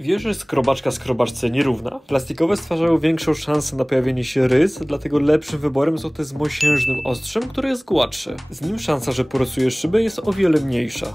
Wiesz, że skrobaczka skrobaczce nierówna? Plastikowe stwarzają większą szansę na pojawienie się rys, dlatego lepszym wyborem są te z mosiężnym ostrzem, które jest gładsze. Z nim szansa, że porysujesz szybę jest o wiele mniejsza.